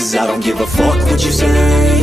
Cause I don't give a fuck what you say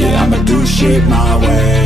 Yeah, I'ma do shit my way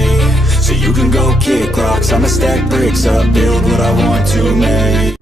So you can go kick rocks I'ma stack bricks up, build what I want to make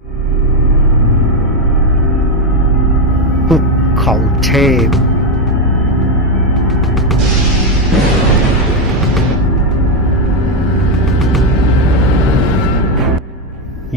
ภูเขาเทพ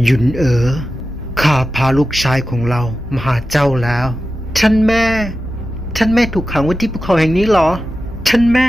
หยุนเอ๋อข้าพาลูกชายของเรามาหาเจ้าแล้ว ท่านแม่ ท่านแม่ถูกขังไว้ที่ภูเขาแห่งนี้เหรอ ท่านแม่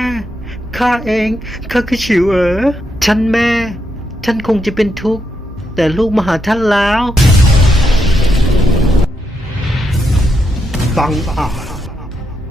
ข้าเอง ข้าคือฉิวเอ๋อ ท่านแม่ ท่านคงจะเป็นทุกข์ แต่ลูกมาหาท่านแล้วบังอาจ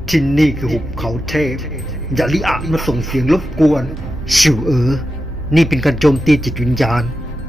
ที่นี่คือหุบเขาเทพ อย่าลิอามาส่งเสียงรบกวนชิวเอ๋อ นี่เป็นการโจมตีจิตวิญญาณ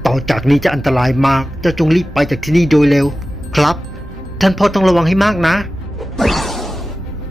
ต่อจากนี้จะอันตรายมากจ้าจงรีบไปจากที่นี่โดยเร็ว ครับ ท่านพ่อต้องระวังให้มากนะ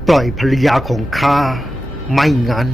ปล่อยภรรยาของข้า ไม่งั้น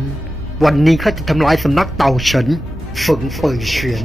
วันนี้ข้าจะทำลายสำนักเต่าเฉินฝงเฟยเฉียน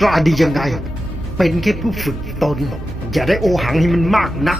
กล้าดียังไง เป็นแค่ผู้ฝึกตน อย่าได้โอหังให้มันมากนัก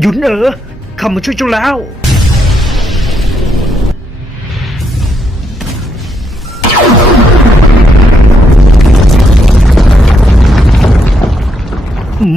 หยุนเอ๋อข้ามาช่วยเจ้าแล้ว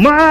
ไม่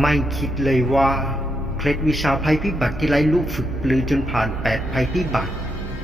ไม่คิดเลยว่า เคล็ดวิชาภัยพิบัติที่ไร้ลูกฝึกปลือจนผ่านแปดภัยพิบัติ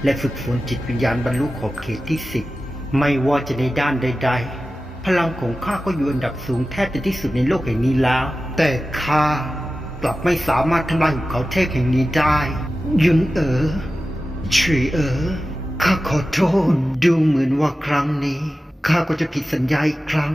และฝึกฝนจิตวิญญาณบรรลุขอบเขตที่สิบไม่ว่าจะในด้านใด ๆ พลังของข้าก็อยู่อันดับสูงแทบจะที่สุดในโลกแห่งนี้แล้ว แต่ข้ากลับไม่สามารถทำลายหุบเขาเทพแห่งนี้ได้ ยุนเอ๋อฉุยเอ๋อ ข้าขอโทษ ดูเหมือนว่าครั้งนี้ ข้าก็จะผิดสัญญาอีกครั้ง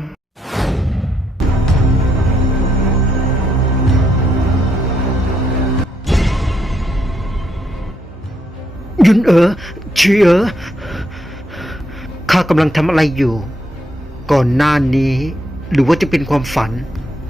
ยุนเอ๋อชีเอ๋อข้ากำลังทำอะไรอยู่ ก่อนหน้านี้ หรือว่าจะเป็นความฝัน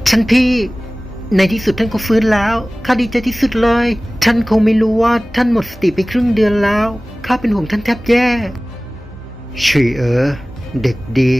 ท่านพี่ ในที่สุดท่านก็ฟื้นแล้ว ข้าดีใจที่สุดเลย ท่านคงไม่รู้ว่าท่านหมดสติไปครึ่งเดือนแล้ว ข้าเป็นห่วงท่านแทบแย่ชีเอ๋อเด็กดี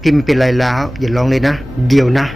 พี่ไม่เป็นไรแล้ว อย่าลองเลยนะ เดี๋ยวนะ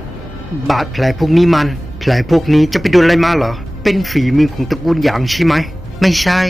บาดแผลพวกนี้มัน แผลพวกนี้จะไปโดนอะไรมาเหรอ เป็นฝีมือของตระกูลหยางใช่ไหม ไม่ใช่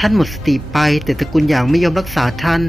ท่านหมดสติไป แต่ตระกูลหยางไม่ยอมรักษาท่าน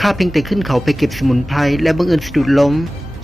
ข้าเพียงแต่ขึ้นเขาไปเก็บสมุนไพรและบังเอิญสะดุดล้ม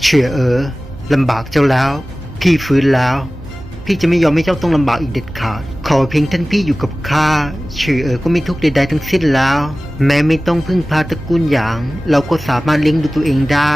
เฉื่อเออลำบากเจ้าแล้ว พี่ฟื้นแล้ว พี่จะไม่ยอมให้เจ้าต้องลำบากอีกเด็ดขาด ขอเพียงท่านพี่อยู่กับข้าเฉื่อเออก็ไม่ทุกข์ใดๆทั้งสิ้นแล้ว แม้ไม่ต้องพึ่งพาตระกูลหยาง เราก็สามารถเลี้ยงดูตัวเองได้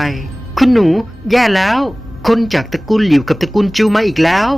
คุณหนู แย่แล้ว คนจากตระกูลหลิวกับตระกูลจิวมาอีกแล้ว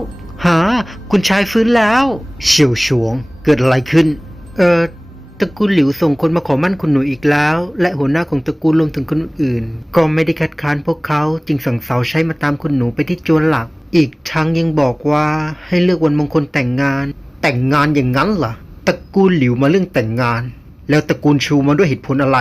ฮะคุณชายฟื้นแล้ว เฉียวฉวง เกิดอะไรขึ้น เออ ตระกูลหลิวส่งคนมาขอมั่นคุณหนูอีกแล้ว และหัวหน้าของตระกูลรวมถึงคนอื่น ก็ไม่ได้คัดค้านพวกเขาจึงสั่งเสาใช้มาตามคุณหนูไปที่จวนหลัก อีกทั้งยังบอกว่าให้เลือกวันมงคลแต่งงาน แต่งงานอย่างนั้นเหรอตระกูลหลิวมาเรื่องแต่งงาน แล้วตระกูลชูมาด้วยเหตุผลอะไร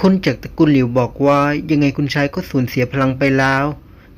คนจากตระกูลหลิวบอกว่ายังไงคุณชายก็สูญเสียพลังไปแล้ว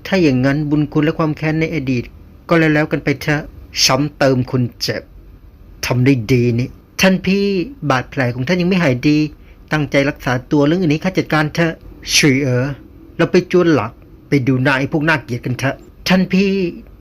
ถ้าอย่างนั้นบุญคุณและความแค้นในอดีต ก็แล้วแล้วกันไปเถอะช้ำเติมคุณเจ็บทำได้ดีนี่ ท่านพี่บาดแผลของท่านยังไม่หายดี ตั้งใจรักษาตัวเรื่องอื่นนี้ข้าจัดการเถอะชุยเอ๋อเราไปจวนหลักไปดูหน้าไอ้พวกน่าเกลียดกันเถอะท่านพี่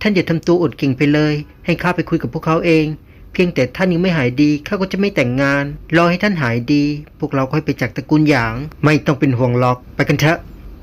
ท่านอย่าทำตัวอดเก่งไปเลย ให้ข้าไปคุยกับพวกเขาเอง เพียงแต่ท่านยังไม่หายดีข้าก็จะไม่แต่งงานรอให้ท่านหายดี พวกเราค่อยไปจากตระกูลหยาง ไม่ต้องเป็นห่วงหรอกไปกันเถอะ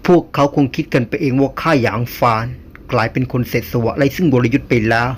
พวกเขาคงคิดกันไปเองว่าข้าหยางฟาน กลายเป็นคนเสร็จสวะไรซึ่งบริยุทธ์ไปแล้ว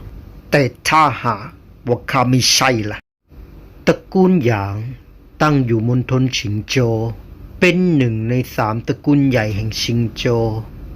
แต่ถ้าหาว่าข้าไม่ใช่ล่ะ ระกูลหยาง ตั้งอยู่มณฑลชิงโจ เป็นหนึ่งในสามตระกูลใหญ่แห่งชิงโจ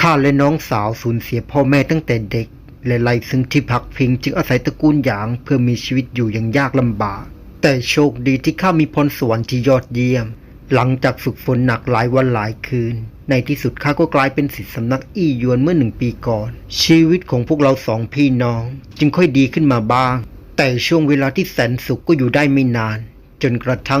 ข้าและน้องสาวสูญเสียพ่อแม่ตั้งแต่เด็ก และไล่ซึ่งที่พักพิงจึงอาศัยตระกูลหยางเพื่อมีชีวิตอยู่อย่างยากลำบาก แต่โชคดีที่ข้ามีพรสวรรค์ที่ยอดเยี่ยม หลังจากฝึกฝนหนักหลายวันหลายคืน ในที่สุดข้าก็กลายเป็นศิษย์สำนักอี้ยวนเมื่อหนึ่งปีก่อน ชีวิตของพวกเราสองพี่น้อง จึงค่อยดีขึ้นมาบ้าง แต่ช่วงเวลาที่แสนสุขก็อยู่ได้ไม่นาน จนกระทั่ง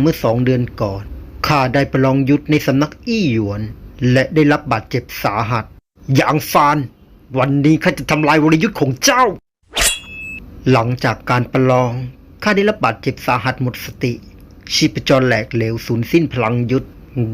เมื่อสองเดือนก่อนข้าได้ประลองยุทธในสำนักอี้หยวน และได้รับบาดเจ็บสาหัส อย่างฟาน วันนี้ข้าจะทำลายวรยุทธ์ของเจ้า หลังจากการประลองข้าได้รับบาดเจ็บสาหัสหมดสติ ชีพจรแหลกเหลวสูญสิ้นพลังยุทธ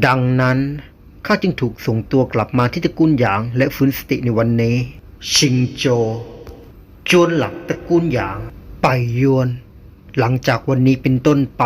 ดังนั้นข้าจึงถูกส่งตัวกลับมาที่ตระกูลหยาง และฟื้นสติในวันนี้ ชิงโจโจรหลักตระกูลหยาง ไปยวน หลังจากวันนี้เป็นต้นไป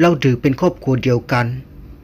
เราถือเป็นครอบครัวเดียวกัน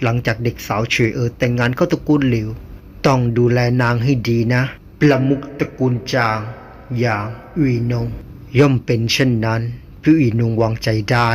หลังจากเด็กสาวเฉยเออแต่งงานเข้าตระกูลหลิว ต้องดูแลนางให้ดีนะ ประมุขตระกูลจาง อย่างอุยนง ย่อมเป็นเช่นนั้นพี่อุยนงวางใจได้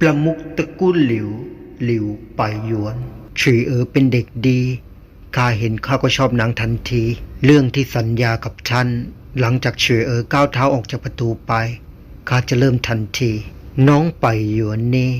ประมุขตระกูลหลิว หลิวไปยวนเฉยเออเป็นเด็กดีข้าเห็นข้าก็ชอบนางทันที เรื่องที่สัญญากับท่าน หลังจากเฉยเออก้าวเท้าออกจากประตูไป ข้าจะเริ่มทันที น้องไปหยวนนี่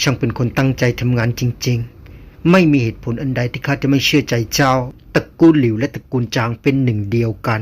ช่างเป็นคนตั้งใจทำงานจริง ๆ ไม่มีเหตุผลอันใดที่ข้าจะไม่เชื่อใจเจ้าตระกูลหลิวและตระกูลจางเป็นหนึ่งเดียวกัน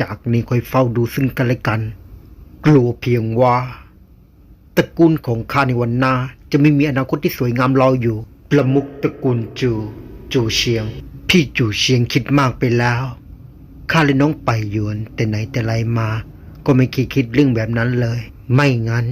จากนี้คอยเฝ้าดูซึ่งกันและกัน กลัวเพียงว่าตระกูลของข้าในวันหน้าจะไม่มีอนาคตที่สวยงามรออยู่ประมุขตระกูลจู จูเชียง พี่จูเชียงคิดมากไปแล้วข้าและน้องไปหยวนแต่ไหนแต่ไรมา ก็ไม่เคยคิดเรื่องแบบนั้นเลย ไม่งั้น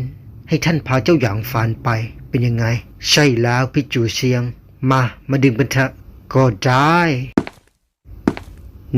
ให้ท่านพาเจ้าหยางฟานไปเป็นยังไง ใช่แล้วพี่จูเชียง มา มาดื่มกันเถอะก็ได้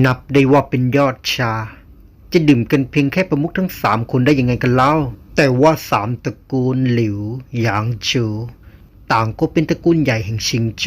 นับได้ว่าเป็นยอดชา จะดื่มกันเพียงแค่ประมุขทั้งสามคนได้ยังไงกันเล่า แต่ว่าสามตระกูลหลิวหยางจู ต่างก็เป็นตระกูลใหญ่แห่งชิงโจ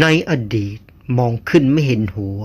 ในอดีตมองขึ้นไม่เห็นหัว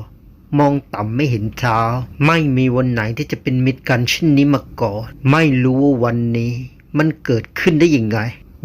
มองต่ำไม่เห็นเท้า ไม่มีวันไหนที่จะเป็นมิตรกันเช่นนี้มาก่อนไม่รู้ว่าวันนี้ มันเกิดขึ้นได้ยังไง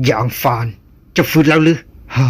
อย่างฟาน จะฟื้นแล้วหรือฮะ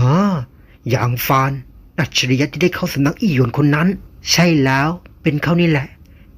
อย่างฟานอัจฉริยะที่ได้เข้าสำนักอีหยวนคนนั้น ใช่แล้วเป็นเขานี่แหละ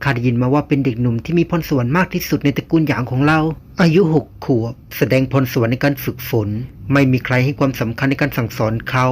ข้าได้ยินมาว่าเป็นเด็กหนุ่มที่มีพรสวรรค์มากที่สุดในตระกูลหยางของเรา อายุหกขวบ แสดงพรสวรรค์ในการฝึกฝน ไม่มีใครให้ความสำคัญในการสั่งสอนเขา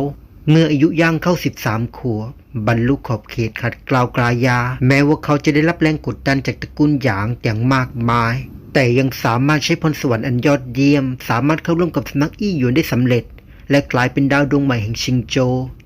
เมื่ออายุย่างเข้า 13 ขวบบรรลุขอบเขตขัดเกลาวกลายา แม้ว่าเขาจะได้รับแรงกดดันจากตระกูลหยางอย่างมากมาย แต่ยังสามารถใช้พรสวรรค์อันยอดเยี่ยม สามารถเข้าร่วมกับสำนักอี้หยวนได้สำเร็จ และกลายเป็นดาวดวงใหม่แห่งชิงโจ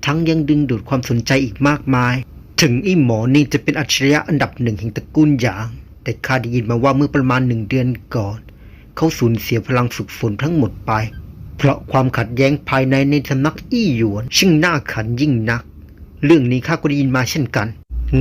ทั้งยังดึงดูดความสนใจอีกมากมาย ถึงไอ้หมอนี่จะเป็นอัจฉริยะอันดับหนึ่งแห่งตระกูลหยาง แต่ข้าได้ยินมาว่าเมื่อประมาณหนึ่งเดือนก่อน เขาสูญเสียพลังฝึกฝนทั้งหมดไป เพราะความขัดแย้งภายในในสำนักอี้หยวนช่งน่าขันยิ่งนัก เรื่องนี้ข้าก็ได้ยินมาเช่นกัน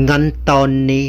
งั้นตอนนี้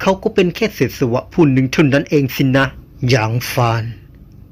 เขาก็เป็นแค่เศษสวะผู้หนึ่งเท่านั้นเองสินะ อย่างฟาน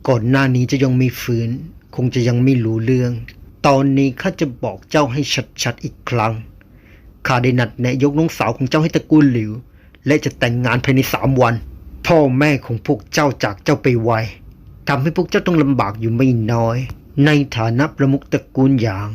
ก่อนหน้านี้จะยังไม่ฟื้น คงจะยังไม่รู้เรื่อง ตอนนี้ข้าจะบอกเจ้าให้ชัดๆอีกครั้งข้าได้นัดแนะยกน้องสาวของเจ้าให้ตระกูลหลิว และจะแต่งงานภายในสามวัน พ่อแม่ของพวกเจ้าจากเจ้าไปไว ทำให้พวกเจ้าต้องลำบากอยู่ไม่น้อย ในฐานะประมุขตระกูลหยาง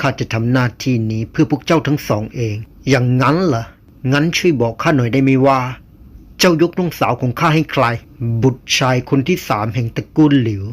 ข้าจะทำหน้าที่นี้เพื่อพวกเจ้าทั้งสองเอง อย่างนั้นเหรอ งั้นช่วยบอกข้าหน่อยได้ไหมว่า เจ้ายกน้องสาวของข้าให้ใคร บุตรชายคนที่สามแห่งตระกูลหลิว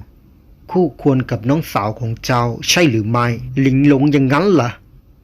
คู่ควรกับน้องสาวของเจ้า ใช่หรือไม่ หลิงหลงอย่างนั้นเหรอ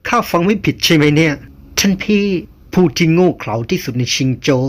ข้าฟังไม่ผิดใช่ไหมเนี่ย ท่านพี่ผู้ที่โง่เขลาที่สุดในชิงโจว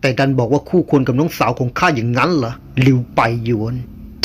แต่ดันบอกว่าคู่ควรกับน้องสาวของข้าอย่างนั้นเหรอหลิวไปหยวน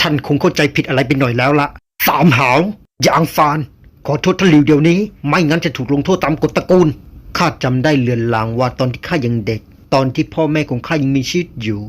ท่านคงเข้าใจผิดอะไรไปหน่อยแล้วละสามหาวอยางฟาน ขอโทษท่านหลิวเดี๋ยวนี้ ไม่งั้นจะถูกลงโทษตามกฎตระกูลข้าจำได้เลือนลางว่าตอนที่ข้ายังเด็ก ตอนที่พ่อแม่ของข้ายังมีชีวิตอยู่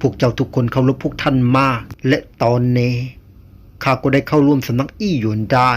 พวกเจ้าทุกคนเคารพพวกท่านมาก และตอนนี้ข้าก็ได้เข้าร่วมสำนักอี้หยวนได้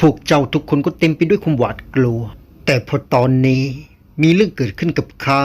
พวกเจ้าทุกคนก็เต็มไปด้วยความหวาดกลัว แต่พอตอนนี้มีเรื่องเกิดขึ้นกับข้า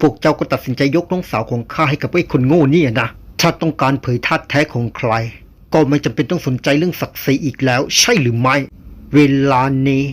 พวกเจ้าก็ตัดสินใจยกน้องสาวของข้าให้กับไอ้คนโง่นี่นะ ถ้าต้องการเผยท่าตุแท้ของใคร ก็ไม่จำเป็นต้องสนใจเรื่องศักดิ์ศรีอีกแล้ว ใช่หรือไม่ เวลานี้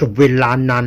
กับเวลานั้น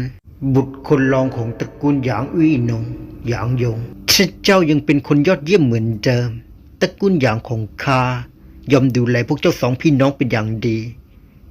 บุตรคนรองของตระกูลหยางอุ้ยนงหยางยงถ้านเจ้ายังเป็นคนยอดเยี่ยมเหมือนเดิมตระกูลหยางของข้ายอมดูแลพวกเจ้าสองพี่น้องเป็นอย่างดี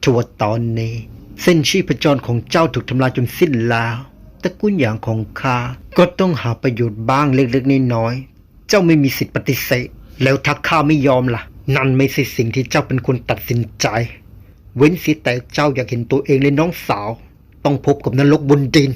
ทว่าตอนนี้ เส้นชีพจรของเจ้าถูกทำลายจนสิ้นแล้วตระกูลหยางของข้าก็ต้องหาประโยชน์บ้างเล็กๆน้อยๆเจ้าไม่มีสิทธิ์ปฏิเสธ แล้วถ้าข้าไม่ยอมล่ะ นั่นไม่ใช่สิ่งที่เจ้าเป็นคนตัดสินใจ เว้นสียแต่เจ้าอยากเห็นตัวเองและน้องสาว ต้องพบกับนรกบนดิน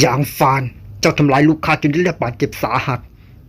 อย่างฟาน เจ้าทำลายลูกค้าจนได้รับบาดเจ็บสาหัส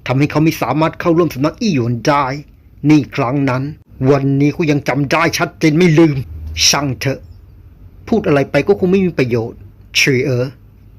ทำให้เขาไม่สามารถเข้าร่วมสำนักอี้หยวนได้ นี่ครั้งนั้น วันนี้เขายังจำได้ชัดเจนไม่ลืม ช่างเถอะ พูดอะไรไปก็คงไม่มีประโยชน์เฉยเออ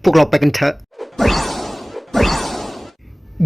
พวกเราไปกันเถอะ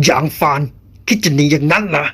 อย่างฟานคิดจะหนีอย่างนั้นนะ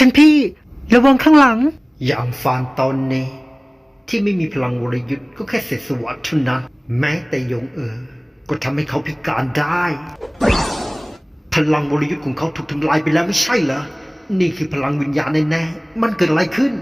ท่านพี่ ระวังข้างหลัง อย่างฟานตอนนี้ ที่ไม่มีพลังวรยุทธ์ก็แค่เศษสวัสดเท่านั้นแม้แต่ยงเออก็ทำให้เขาพิการได้พลังวรยุทธ์ของเขาถูกทำลายไปแล้วไม่ใช่เหรอนี่คือพลังวิญญาณแน่ๆมันเกิดอะไรขึ้น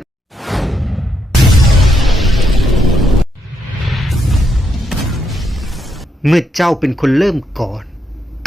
เมื่อเจ้าเป็นคนเริ่มก่อน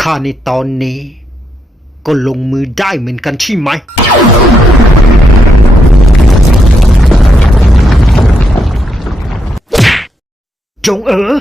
ข้าในตอนนี้ ก็ลงมือได้เหมือนกันใช่ไหม จงเอ๋อ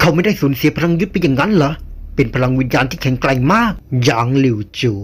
เขาไม่ได้สูญเสียพลังยึดไปอย่างนั้นเหรอ เป็นพลังวิญญาณที่แข็งแกร่งมาก อย่างหลิวจู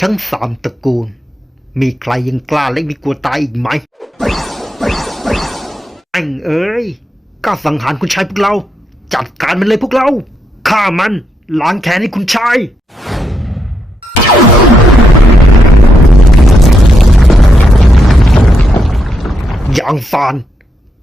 ทั้งสามตระกูล มีใครยังกล้าและมีกลัวตายอีกไหมไอ้เอ้ยกล้าสังหารคุณชายพวกเรา จัดการมันเลยพวกเราฆ่ามันล้างแค้นให้คุณชาย ยางฟาน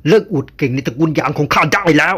เลิกอวดเก่งในตระกูลหยางของข้าได้แล้ว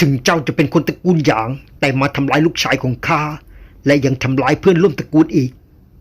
ถึงเจ้าจะเป็นคนตระกูลหยาง แต่มาทำลายลูกชายของข้า และยังทำลายเพื่อนร่วมตระกูลอีก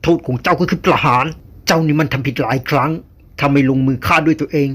โทษของเจ้าก็คือประหาร เจ้านี่มันทำผิดหลายครั้งถ้าไม่ลงมือฆ่าด้วยตัวเอง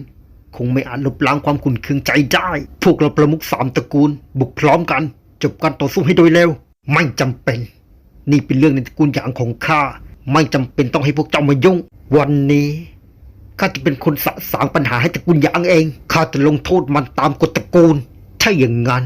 คงไม่อาจลบล้างความขุ่นเคืองใจได้ พวกเราประมุขสามตระกูล บุกพร้อมกัน จบการต่อสู้ให้โดยเร็ว ไม่จำเป็น นี่เป็นเรื่องในตระกูลหยางของข้า ไม่จำเป็นต้องให้พวกเจ้ามายุ่ง วันนี้ข้าจะเป็นคนสะสางปัญหาให้ตระกูลหยางเอง ข้าจะลงโทษมันตามกฎตระกูล ถ้าอย่างนั้น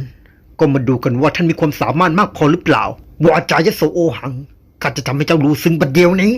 ก็มาดูกันว่าท่านมีความสามารถมากพอหรือเปล่าวาจายโสโอหัง ข้าจะทำให้เจ้ารู้ซึ้งบัดเดียวนี้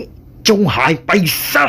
จงหายไปซะ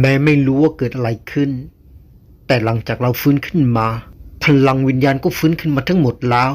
แม้ไม่รู้ว่าเกิดอะไรขึ้น แต่หลังจากเราฟื้นขึ้นมา พลังวิญญาณก็ฟื้นขึ้นมาทั้งหมดแล้ว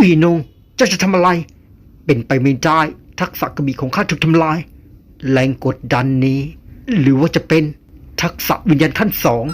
อีนงเจ้าจะทำอะไร เป็นไปไม่ได้ ทักษะกระบี่ของข้าถูกทำลาย แรงกดดันนี้ หรือว่าจะเป็นทักษะวิญญาณขั้นสอง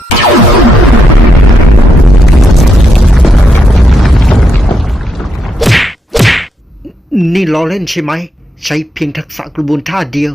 นี่ล้อเล่นใช่ไหม ใช้เพียงทักษะกระบวนท่าเดียว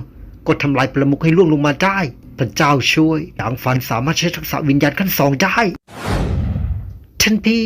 ก็ทำลายประมุขให้ล่วงลงมาได้ พระเจ้าช่วยยางฟันสามารถใช้ทักษะวิญญาณขั้นสองได้ ท่านพี่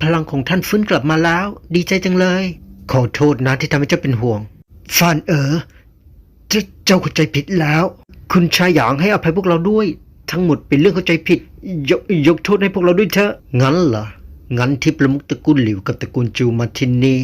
พลังของท่านฟื้นกลับมาแล้ว ดีใจจังเลย ขอโทษนะที่ทำให้เจ้าเป็นห่วงฟานเออเจ้าเจ้าเข้าใจผิดแล้ว คุณชายหยางให้อภัยพวกเราด้วย ทั้งหมดเป็นเรื่องเข้าใจผิด ยกยกโทษให้พวกเราด้วยเถอะงั้นเหรองั้นที่ประมุขตระกูลหลิวกับตระกูลจูมาที่นี่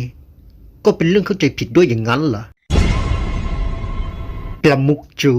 ก็เป็นเรื่องเข้าใจผิดด้วยอย่างนั้นเหรอ ประมุขจู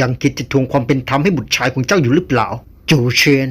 ยังคิดจะทวงความเป็นธรรมให้บุตรชายของเจ้าอยู่หรือเปล่า จูเชียน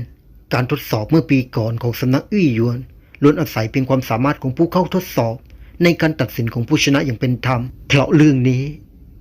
การทดสอบเมื่อปีก่อนของสำนักอี้หยวนล้วนอาศัยเพียงความสามารถของผู้เข้าทดสอบ ในการตัดสินของผู้ชนะอย่างเป็นธรรม เพราะเรื่องนี้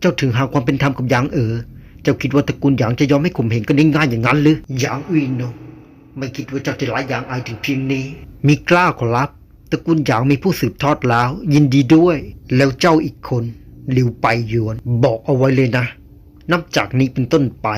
เจ้าถึงหาความเป็นธรรมกับหยางเอ๋อเจ้าคิดว่าตระกูลหยางจะยอมให้ข่มเหงกันง่ายอย่างนั้นหรือหยางอุยโนไม่คิดว่าเจ้าจะร้ายหยางอายถึงเพียงนี้ มีกล้าขอรับตระกูลหยางมีผู้สืบทอดแล้ว ยินดีด้วย แล้วเจ้าอีกคน ลิวไปหยวน บอกเอาไว้เลยนะ นับจากนี้เป็นต้นไป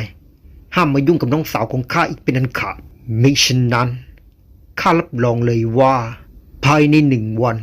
ห้ามมายุ่งกับน้องสาวของข้าอีกเป็นอันขาดมิฉะนั้นข้ารับรองเลยว่า ภายในหนึ่งวัน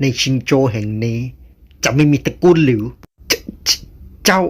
ในชิงโจแห่งนี้ จะไม่มีตระกูลหลิวเจเจเจ้า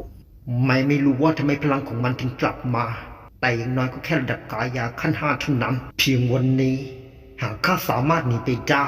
ไม่ไม่รู้ว่าทำไมพลังของมันถึงกลับมา แต่อย่างน้อยก็แค่ระดับกายาขั้นห้าเท่านั้น เพียงวันนี้ หากข้าสามารถหนีไปได้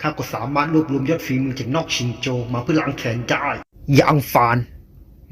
ข้าก็สามารถรวบรวมยอดฝีมือจากนอกชิงโจมาเพื่อล้างแค้นได้ อย่างฟาน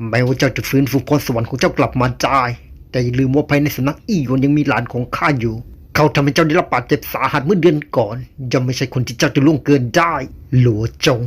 แม้ว่าเจ้าจะฟื้นฟูพรสวรรค์ของเจ้ากลับมาได้แต่อย่าลืมว่าภายในสำนักอี้ยวนยังมีหลานของข้าอยู่ เขาทำให้เจ้าได้รับบาดเจ็บสาหัสเมื่อเดือนก่อนย่อมไม่ใช่คนที่เจ้าจะล่วงเกินได้ หลัวจง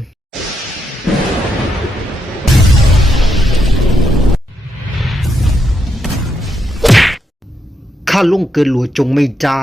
ข้าล่วงเกินหลัวจงไม่ได้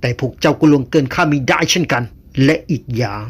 แต่พวกเจ้าก็ล่วงเกินข้าไม่ได้เช่นกัน และอีกอย่าง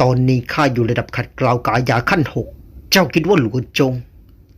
ตอนนี้ข้าอยู่ระดับขัดเกลากายาขั้นหก เจ้าคิดว่าหลัวจง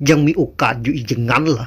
ยังมีโอกาสอยู่อีกอย่างนั้นเหรอ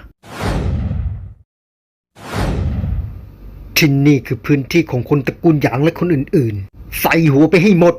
ที่นี่คือพื้นที่ของคนตระกูลหยางและคนอื่นๆ ใส่หัวไปให้หมด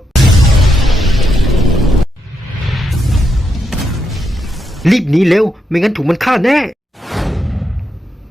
รีบหนีเร็ว ไม่งั้นถูกมันฆ่าแน่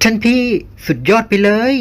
ท่านพี่สุดยอดไปเลย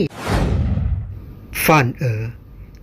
ฟานเอ๋อ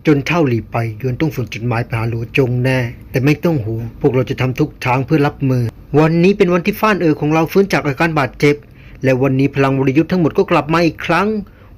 จนเท่าหลีไปยวนต้องส่งจดหมายไปหาหลัวจงแน่ แต่ไม่ต้องห่วงพวกเราจะทำทุกทางเพื่อรับมือ วันนี้เป็นวันที่ฟ้านเอ๋อของเราฟื้นจากอาการบาดเจ็บ และวันนี้พลังวรยุทธ์ทั้งหมดก็กลับมาอีกครั้ง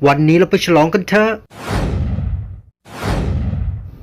วันนี้เราไปฉลองกันเถอะ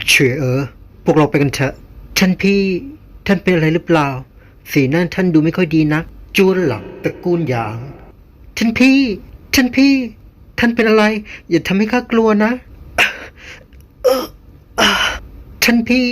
เฉยเออพวกเราไปกันเถอะท่านพี่ ท่านเป็นอะไรหรือเปล่า สีหน้าท่านดูไม่ค่อยดีนักจูนหลักตระกูลหยาง ท่านพี่ ท่านพี่ ท่านเป็นอะไร อย่าทำให้ข้ากลัวนะ ท่านพี่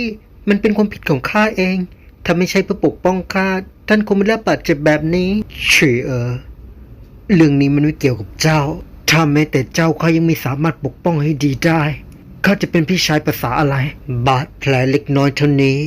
มันเป็นความผิดของข้าเอง ถ้าไม่ใช่เพื่อปกป้องข้าท่านคงไม่ได้บาดเจ็บแบบนี้เฉยเออ เรื่องนี้มันไม่เกี่ยวกับเจ้า ถ้าแม้แต่เจ้าข้ายังไม่สามารถปกป้องให้ดีได้ข้าจะเป็นพี่ชายภาษาอะไร บาดแผลเล็กน้อยเท่านี้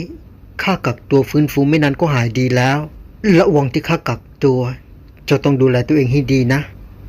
ข้ากักตัวฟื้นฟูไม่นานก็หายดีแล้ว ระว่างที่ข้ากักตัว เจ้าต้องดูแลตัวเองให้ดีนะ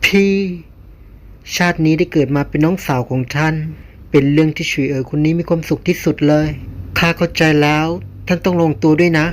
พี่ ชาตินี้ได้เกิดมาเป็นน้องสาวของท่าน เป็นเรื่องที่ชุยเอ๋อคนนี้มีความสุขที่สุดเลย ข้าเข้าใจแล้ว ท่านต้องลงตัวด้วยนะ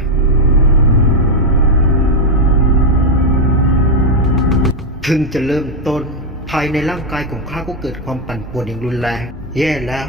เพิ่งจะเริ่มต้น ภายในร่างกายของข้าก็เกิดความปั่นป่วนอย่างรุนแรง แย่แล้ว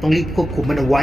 ต้องรีบควบคุมมันเอาไว้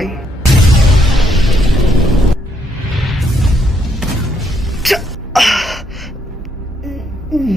จะ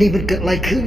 นี่มันเกิดอะไรขึ้น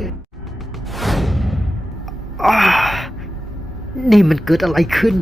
นี่มันเกิดอะไรขึ้น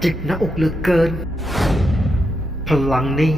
เจ็บหน้าอกเหลือเกิน พลังนี้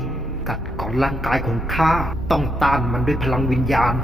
กัดก่อนร่างกายของข้าต้องต้านมันด้วยพลังวิญญาณ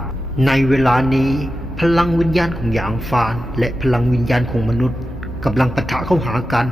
ในเวลานี้ พลังวิญญาณของหยางฟาน และพลังวิญญาณของมนุษย์กำลังปะทะเข้าหากัน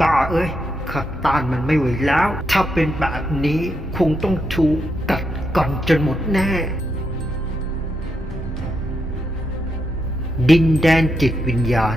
บ้าเอ้ยข้าต้านมันไม่ไหวแล้ว ถ้าเป็นแบบนี้คงต้องถูกกัดก่อนจนหมดแน่ ดินแดนจิตวิญญาณ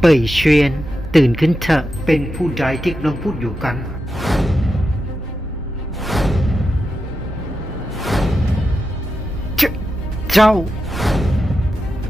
เป่ยเชียน ตื่นขึ้นเถอะ เป็นผู้ใดที่กำลังพูดอยู่กัน เจเจ้า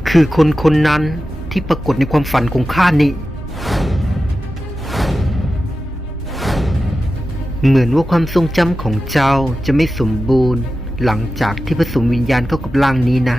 คือคนคนนั้นที่ปรากฏในความฝันของข้านี่เหมือนว่าความทรงจำของเจ้าจะไม่สมบูรณ์ หลังจากที่ผสมวิญญาณเข้ากับร่างนี้นะ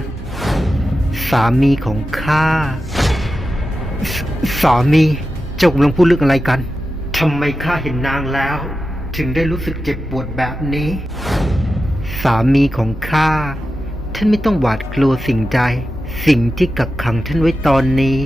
สามีของข้าสสามีเจ้ากำลังพูดเรื่องอะไรกันทำไมข้าเห็นนางแล้ว ถึงได้รู้สึกเจ็บปวดแบบนี้ สามีของข้าท่านไม่ต้องหวาดกลัวสิ่งใด สิ่งที่กักขังท่านไว้ตอนนี้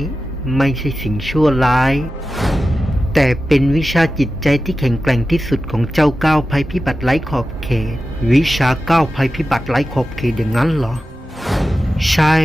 ไม่ใช่สิ่งชั่วร้าย แต่เป็นวิชาจิตใจที่แข็งแกร่งที่สุดของเจ้าก้าวภัยพิบัติไร้ขอบเขต วิชาก้าวภัยพิบัติไร้ขอบเขตอย่างนั้นเหรอ ใช่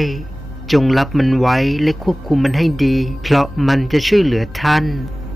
จงรับมันไว้และควบคุมมันให้ดี เพราะมันจะช่วยเหลือท่าน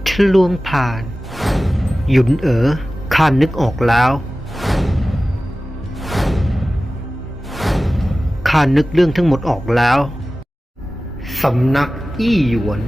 ทะลวงผ่าน หยุนเอ๋อข้านึกออกแล้วข้านึกเรื่องทั้งหมดออกแล้ว สำนักอี้หยวน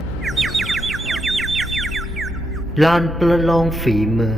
ลานประลองฝีมือ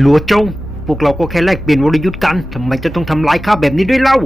หลัวจง พวกเราก็แค่แลกเปลี่ยนวรยุทธ์กัน ทำไมจะต้องทำลายข้าแบบนี้ด้วยเล่า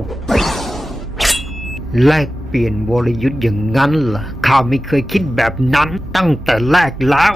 แลกเปลี่ยนวรยุทธ์อย่างนั้นเหรอข้าไม่เคยคิดแบบนั้นตั้งแต่แรกแล้ว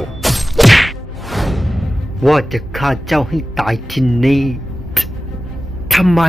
ว่าจะฆ่าเจ้าให้ตายที่นี่ททำไม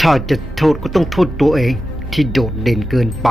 ถ้าจะโทษก็ต้องโทษตัวเองที่โดดเด่นเกินไป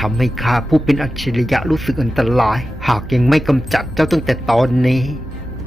ทำให้ข้าผู้เป็นอัจฉริยะรู้สึกอันตราย หากยังไม่กำจัดเจ้าตั้งแต่ตอนนี้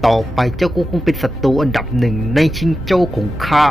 ต่อไปเจ้าก็คงเป็นศัตรูอันดับหนึ่งในชิงโจ้ของข้า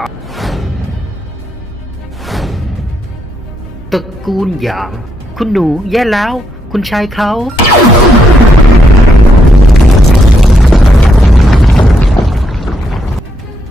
ตระกูลอย่าง คุณหนูแย่แล้ว คุณชายเขา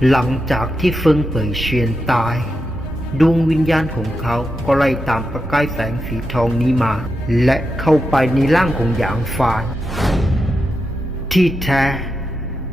หลังจากที่เฟิงเป่ยเชียนตาย ดวงวิญญาณของเขาก็ไล่ตามประกายแสงสีทองนี้มา และเข้าไปในร่างของหยางฟาน ที่แท้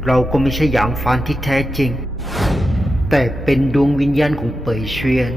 เราก็ไม่ใช่หยางฟานที่แท้จริง แต่เป็นดวงวิญญาณของเป่ยเชียน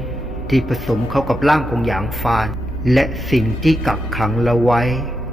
ที่ผสมเข้ากับร่างของหยางฟาน และสิ่งที่กักขังเราไว้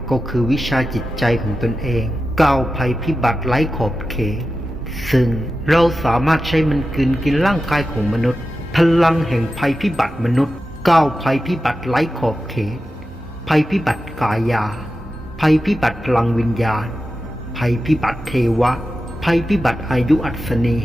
ก็คือวิชาจิตใจของตนเองก้าวภัยพิบัติไร้ขอบเขตซึ่งเราสามารถใช้มันกลืนกินร่างกายของมนุษย์ พลังแห่งภัยพิบัติมนุษย์ก้าวภัยพิบัติไร้ขอบเขต ภัยพิบัติกายา ภัยพิบัติพลังวิญญาณ ภัยพิบัติเทวะ ภัยพิบัติอายุอัศนี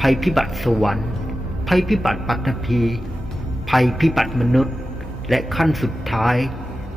ภัยพิบัติสวรรค์ ภัยพิบัติปัตภี ภัยพิบัติมนุษย์ และขั้นสุดท้าย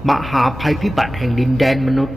มหาภัยพิบัติแห่งดินแดนมนุษย์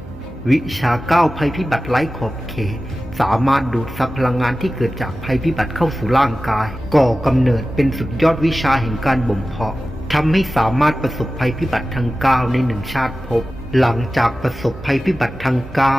วิชาเก้าภัยพิบัติไร้ขอบเขตสามารถดูดซับพลังงานที่เกิดจากภัยพิบัติเข้าสู่ร่างกาย ก่อกำเนิดเป็นสุดยอดวิชาแห่งการบ่มเพาะทำให้สามารถประสบภัยพิบัติทั้งเก้าในหนึ่งชาติภพหลังจากประสบภัยพิบัติทั้งเก้า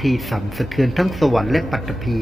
ที่สั่นสะเทือนทั้งสวรรค์และปัตตภี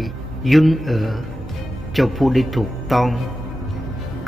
ยุนเอ๋อเจ้าพูดได้ถูกต้อง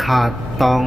ข้าต้อง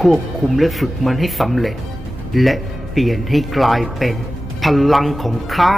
ควบคุมและฝึกมันให้สำเร็จ และเปลี่ยนให้กลายเป็นพลังของข้า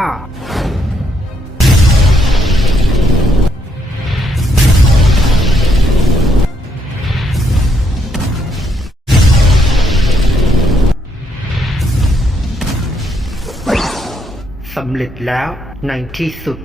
สำเร็จแล้วในที่สุด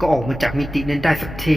ก็ออกมาจากมิตินั้นได้สักที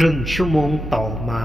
ครึ่งชั่วโมงต่อมา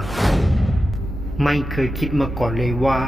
ไม่เคยคิดมาก่อนเลยว่า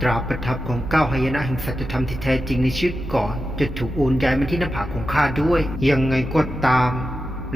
ตราประทับของเก้าหายนะแห่งสัจธรรมที่แท้จริงในชีวิตก่อน จะถูกโอนย้ายมาที่หน้าผากของข้าด้วย ยังไงก็ตาม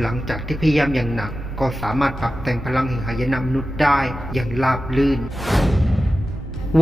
หลังจากที่พยายามอย่างหนัก ก็สามารถปรับแต่งพลังแห่งหายนะมนุษย์ได้อย่างราบลื่น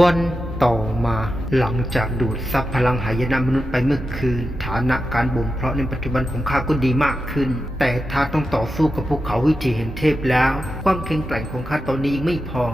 วัน ต่อมาหลังจากดูดซับพลังหายนะมนุษย์ไปเมื่อคืน ฐานะการบ่มเพาะในปัจจุบันของข้าก็ดีมากขึ้น แต่ถ้าต้องต่อสู้กับพวกเขาวิธีเห็นเทพแล้ว ความแข็งแกร่งของข้าตอนนี้ยังไม่พอ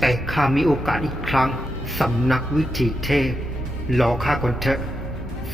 แต่ข้ามีโอกาสอีกครั้งสำนักวิถีเทพรอข้าก่อนเถอะ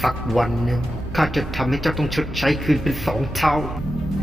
สักวันหนึ่งข้าจะทำให้เจ้าต้องชดใช้คืนเป็นสองเท่า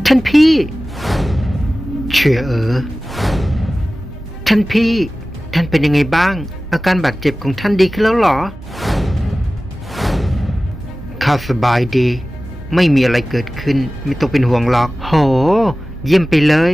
ท่านพี่ เชื่อเออท่านพี่ ท่านเป็นยังไงบ้าง อาการบาดเจ็บของท่านดีขึ้นแล้วเหรอข้าสบายดี ไม่มีอะไรเกิดขึ้น ไม่ต้องเป็นห่วงหรอก โห เยี่ยมไปเลย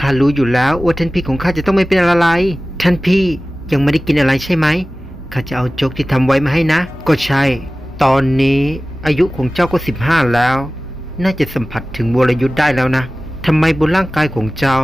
ข้ารู้อยู่แล้วว่าท่านพี่ของข้าจะต้องไม่เป็นอะไร ท่านพี่ยังไม่ได้กินอะไรใช่ไหมข้าจะเอาโจ๊กที่ทำไว้มาให้นะ ก็ใช่ ตอนนี้อายุของเจ้าก็สิบห้าแล้ว น่าจะสัมผัสถึงวรยุทธ์ได้แล้วนะทำไมบนร่างกายของเจ้า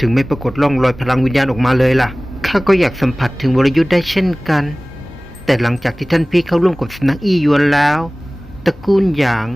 ถึงไม่ปรากฏร่องรอยพลังวิญญาณออกมาเลยล่ะ ข้าก็อยากสัมผัสถึงวรยุทธ์ได้เช่นกัน แต่หลังจากที่ท่านพี่เข้าร่วมกับสนักอี้ยวนแล้วตระกูลหยาง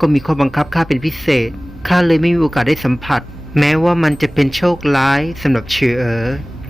ก็มีข้อบังคับข้าเป็นพิเศษข้าเลยไม่มีโอกาสได้สัมผัส แม้ว่ามันจะเป็นโชคร้ายสำหรับชื่อเอ๋อ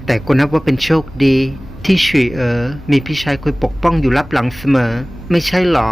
แต่ก็นับว่าเป็นโชคดีที่ชื่อเอ๋อมีพี่ชายคอยปกป้องอยู่รับหลังเสมอ ไม่ใช่หรอ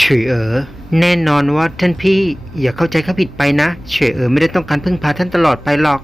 ชื่อเอ๋อแน่นอนว่าท่านพี่อย่าเข้าใจข้าผิดไปนะเฉยเอ๋อไม่ได้ต้องการพึ่งพาท่านตลอดไปหรอก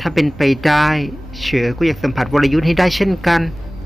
ถ้าเป็นไปได้ เฉยก็อยากสัมผัสวรยุทธ์ให้ได้เช่นกัน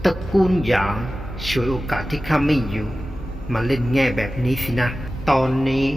ตระกูลหยางช่วยโอกาสที่ข้าไม่อยู่ มาเล่นแง่แบบนี้สินะ ตอนนี้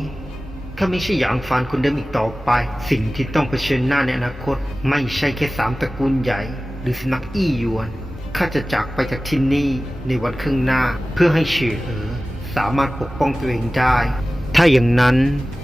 ข้าไม่ใช่หยางฟานคนเดิมอีกต่อไป สิ่งที่ต้องเผชิญหน้าในอนาคต ไม่ใช่แค่สามตระกูลใหญ่ หรือสำนักอี้ยวนข้าจะจากไปจากที่นี่ในวันข้างหน้าเพื่อให้เฉยเอ๋อสามารถปกป้องตัวเองได้ ถ้าอย่างนั้น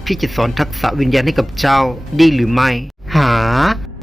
พี่จะสอนทักษะวิญญาณให้กับเจ้าดีหรือไม่ หา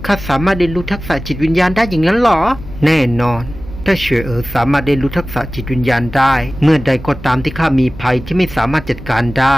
ข้าสามารถเรียนรู้ทักษะจิตวิญญาณได้อย่างนั้นเหรอ แน่นอน ถ้าเฉยเอ๋อสามารถเรียนรู้ทักษะจิตวิญญาณได้ เมื่อใดก็ตามที่ข้ามีภัยที่ไม่สามารถจัดการได้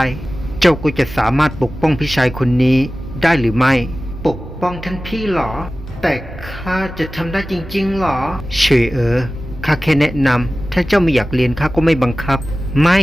เจ้าก็จะสามารถปกป้องพี่ชายคนนี้ได้หรือไม่ ปกป้องท่านพี่เหรอ แต่ข้าจะทำได้จริงๆเหรอ เฉยเอ๋อข้าแค่แนะนำถ้าเจ้าไม่อยากเรียนข้าก็ไม่บังคับ ไม่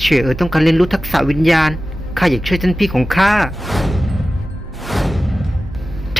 เฉยเอ๋อต้องการเรียนรู้ทักษะวิญญาณข้าอยากช่วยท่านพี่ของข้า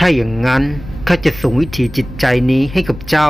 ถ้าอย่างนั้นข้าจะส่งวิถีจิตใจนี้ให้กับเจ้า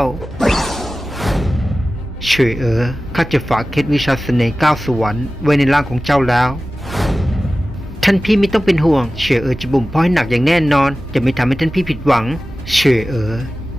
เฉยเอ๋อข้าจะฝากเคล็ดวิชาเสน่ห์ก้าวสวรรค์ไว้ในร่างของเจ้าแล้ว ท่านพี่ไม่ต้องเป็นห่วงเฉยเอ๋อจะบ่มเพาะให้หนักอย่างแน่นอน จะไม่ทำให้ท่านพี่ผิดหวังเฉยเอ๋อ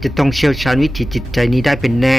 จะต้องเชี่ยวชาญวิถีจิตใจนี้ได้เป็นแน่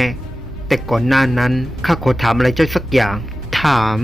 แต่ก่อนหน้านั้นข้าขอถามอะไรเจ้าสักอย่าง ถาม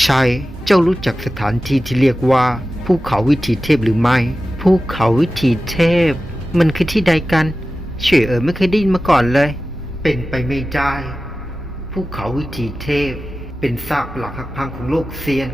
ใช่เจ้ารู้จักสถานที่ที่เรียกว่าภูเขาวิถีเทพหรือไม่ ภูเขาวิถีเทพ มันคือที่ใดกันเฉยเอ๋อไม่เคยได้ยินมาก่อนเลย เป็นไปไม่ได้ภูเขาวิถีเทพ เป็นซากปลักหักพังของโลกเซียน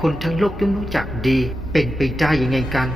คนทั้งโลกย่อมรู้จักดี เป็นไปได้ยังไงกัน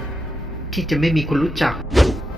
ที่จะไม่มีคนรู้จัก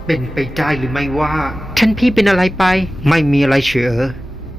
เป็นไปได้หรือไม่ว่าท่านพี่เป็นอะไรไป ไม่มีอะไรเฉยเอ๋อ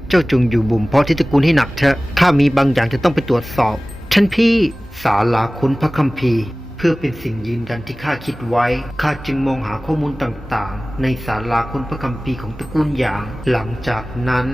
เจ้าจงอยู่บ่มเพาะที่ตระกูลให้หนักเถอะข้ามีบางอย่างจะต้องไปตรวจสอบท่านพี่ศาลาค้นพระคัมภีร์ เพื่อเป็นสิ่งยืนยันที่ข้าคิดไว้ ข้าจึงมองหาข้อมูลต่างๆ ในศาลาค้นพระคัมภีร์ของตระกูลหยาง หลังจากนั้น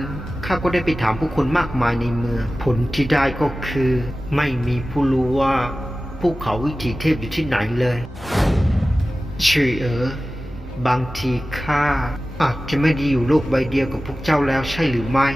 ข้าก็ได้ไปถามผู้คนมากมายในเมือง ผลที่ได้ก็คือ ไม่มีผู้รู้ว่าภูเขาวิถีเทพอยู่ที่ไหนเลยชื่อเออบางทีข้าอาจจะไม่ได้อยู่โลกใบเดียวกับพวกเจ้าแล้วใช่หรือไม่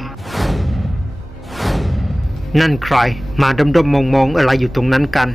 นั่นใคร มาดมดมมองมองๆอะไรอยู่ตรงนั้นกัน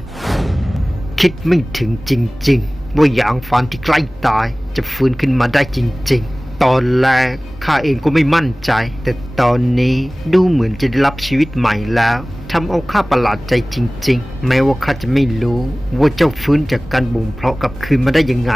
คิดไม่ถึงจริง ๆ ว่าหยางฟานที่ใกล้ตายจะฟื้นขึ้นมาได้จริง ๆ ตอนแรกข้าเองก็ไม่มั่นใจ แต่ตอนนี้ดูเหมือนจะได้รับชีวิตใหม่แล้วทำเอาข้าประหลาดใจจริง ๆ แม้ว่าข้าจะไม่รู้ว่าเจ้าฟื้นจากการบ่มเพาะกลับคืนมาได้ยังไง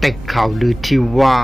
แต่ข่าวลือที่ว่า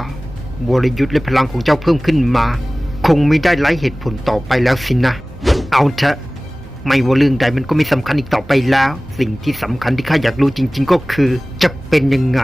วรยุทธ์และพลังของเจ้าเพิ่มขึ้นมา คงไม่ได้ไร้เหตุผลต่อไปแล้วสินะ เอาเถอะ ไม่ว่าเรื่องใดมันก็ไม่สำคัญอีกต่อไปแล้ว สิ่งที่สำคัญที่ข้าอยากรู้จริง ๆ ก็คือ จะเป็นยังไง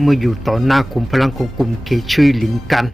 เมื่ออยู่ต่อหน้าขุมพลังของกลุ่มเคชุยหลิงกัน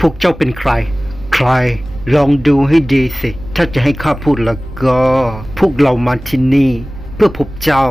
พวกเจ้าเป็นใคร ใคร ลองดูให้ดีสิ ถ้าจะให้ข้าพูดแล้วก็ พวกเรามาที่นี่ เพื่อพบเจ้า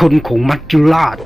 คนของมัจจุราช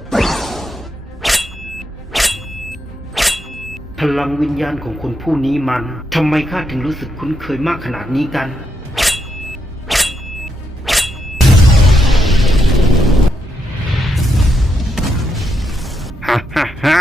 พลังวิญญาณของคนผู้นี้มันทำไมข้าถึงรู้สึกคุ้นเคยมากขนาดนี้กัน ฮ่าฮ่าฮ่า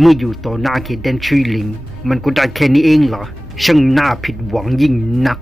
เมื่ออยู่ต่อหน้าเขตแดนชุยลิง มันก็ได้แค่นี้เองเหรอ ช่างน่าผิดหวังยิ่งนัก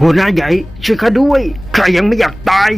หัวหน้าใหญ่ช่วยข้าด้วยข้ายังไม่อยากตาย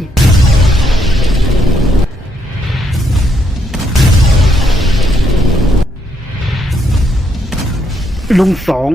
ลุงสอง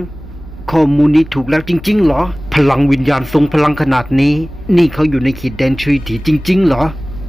ข้อมูลนี้ถูกแล้วจริง ๆ เหรอ พลังวิญญาณทรงพลังขนาดนี้ นี่เขาอยู่ในขีดแดนชุยถีจริง ๆ เหรอ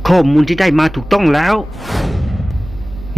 ข้อมูลที่ได้มาถูกต้องแล้ว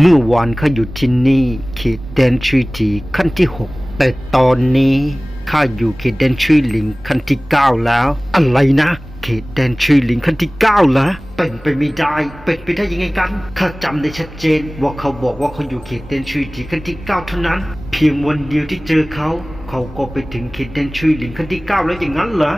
เมื่อวานข้าอยู่ที่นี่เขตแดนชุยถีขั้นที่หกแต่ตอนนี้ข้าอยู่เขตแดนชุยหลิงขั้นที่เก้าแล้ว อะไรนะ เขตแดนชุยหลิงขั้นที่เก้าเหรอ เป็นไปไม่ได้เป็นไปได้ยังไงกันข้าจำได้ชัดเจนว่าเขาบอกว่าเขาอยู่เขตแดนชุยถีขั้นที่เก้าเท่านั้น เพียงวันเดียวที่เจอเขาเขาก็ไปถึงเขตแดนชุยหลิงขั้นที่เก้าแล้วอย่างนั้นเหรอ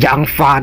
อย่างฟาน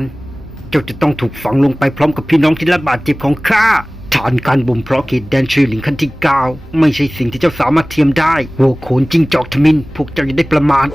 เจ้าจะต้องถูกฝังลงไปพร้อมกับพี่น้องที่รับบาดเจ็บของข้าฐานการบ่มเพาะเขตแดนชื่อหลิงขั้นที่เก้าไม่ใช่สิ่งที่เจ้าสามารถเทียมได้หัวโขนจิงจอกทมิน พวกเจ้าอย่ได้ประมาท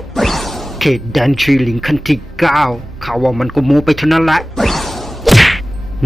เขตแดนชื่อหลิงขั้นที่เก้าข่าวว่ามันก็โมไปเท่านั้นแหละ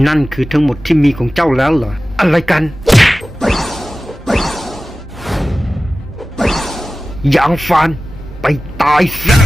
นั่นคือทั้งหมดที่มีของเจ้าแล้วเหรอ อะไรกันยางฟาน ไปตายซะ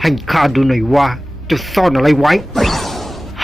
ให้ข้าดูหน่อยว่าจะซ่อนอะไรไว้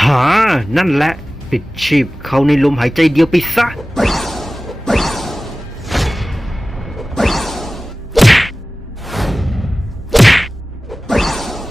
หา นั่นแหละ ปิดชีพเขาในลมหายใจเดียวไปซะ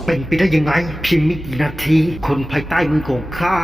เป็นไปได้ยังไงเพียงไม่กี่นาที คนภายใต้มือของข้า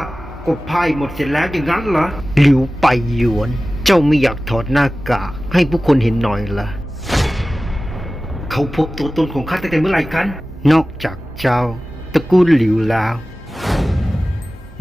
ก็พ่ายหมดเสร็จแล้วอย่างนั้นเหรอ หลิวไปหยวน เจ้าไม่อยากถอดหน้ากากให้ผู้คนเห็นหน่อยละเขาพบตัวตนของข้าตั้งแต่เมื่อไหร่กัน นอกจากเจ้าตระกูลหลิวแล้ว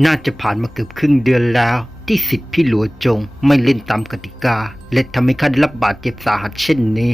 น่าจะผ่านมาเกือบครึ่งเดือนแล้ว ที่สิทธิ์พี่หลัวจงไม่เล่นตามกติกา และทำให้ข้าได้รับบาดเจ็บสาหัสเช่นนี้